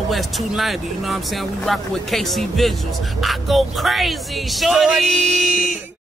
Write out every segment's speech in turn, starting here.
Southwest 290. You know what I'm saying? We rockin' with KC Visuals. I go crazy, shorty.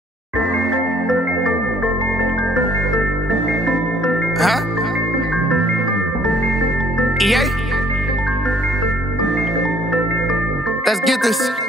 Huh? EA? Let's get this.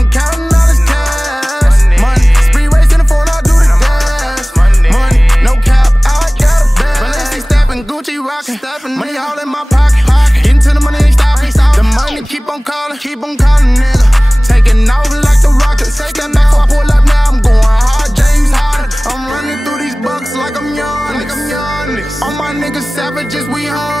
all in my pocket. Getting to the money, ain't stopping. The money keep on calling, keep on calling, nigga. Taking over like the rocket, taking off. I pull up now, I'm going hard, James Harden. I'm running through these bucks like I'm yawning. Like I'm yawning. All my niggas savages, we hard.